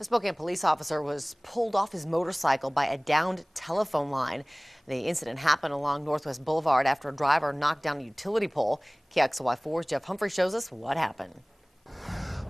The Spokane police officer was pulled off his motorcycle by a downed telephone line. The incident happened along Northwest Boulevard after a driver knocked down a utility pole. KXLY4's Jeff Humphrey shows us what happened.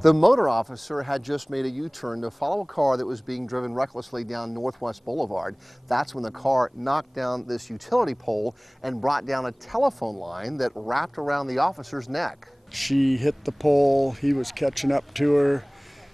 The motor officer had just made a U-turn to follow a car that was being driven recklessly down Northwest Boulevard. That's when the car knocked down this utility pole and brought down a telephone line that wrapped around the officer's neck. She hit the pole, he was catching up to her.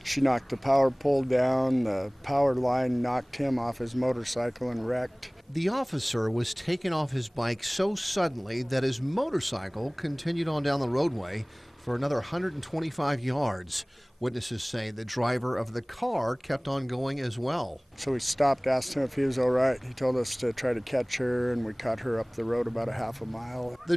She knocked the power pole down, the power line knocked him off his motorcycle and wrecked. The officer was taken off his bike so suddenly that his motorcycle continued on down the roadway for another 125 yards. Witnesses say the driver of the car kept on going as well. So we stopped, asked him if he was all right. He told us to try to catch her, and we caught her up the road about a half a mile. The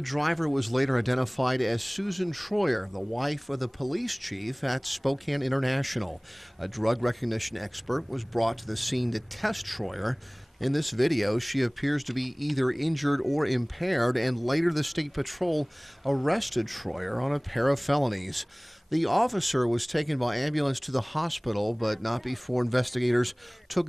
driver was later identified as Susan Troyer, the wife of the police chief at Spokane International. A drug recognition expert was brought to the scene to test Troyer. In this video, she appears to be either injured or impaired, and later the State Patrol arrested Troyer on a pair of felonies. The officer was taken by ambulance to the hospital, but not before investigators took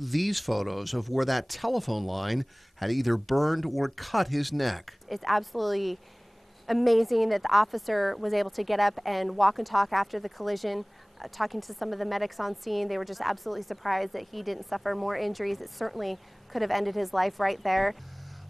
these photos of where that telephone line had either burned or cut his neck. It's absolutely amazing that the officer was able to get up and walk and talk after the collision. Uh, talking to some of the medics on scene, they were just absolutely surprised that he didn't suffer more injuries. It certainly could have ended his life right there.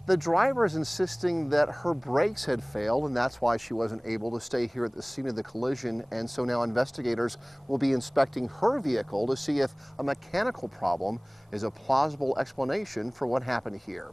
The driver is insisting that her brakes had failed and that's why she wasn't able to stay here at the scene of the collision. And so now investigators will be inspecting her vehicle to see if a mechanical problem is a plausible explanation for what happened here.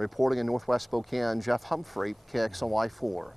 Reporting in Northwest Spokane, Jeff Humphrey, KXLY 4.